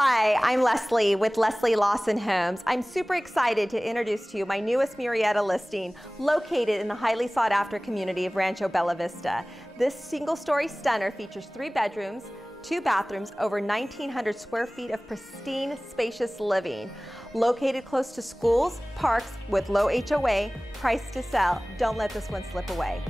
Hi, I'm Leslie with Leslie Lawson Homes. I'm super excited to introduce to you my newest Murrieta listing located in the highly sought after community of Rancho Bella Vista. This single story stunner features three bedrooms, two bathrooms, over 1,900 square feet of pristine, spacious living. Located close to schools, parks with low HOA, price to sell. Don't let this one slip away.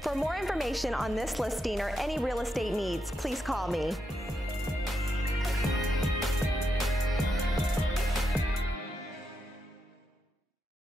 For more information on this listing or any real estate needs, please call me.